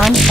time?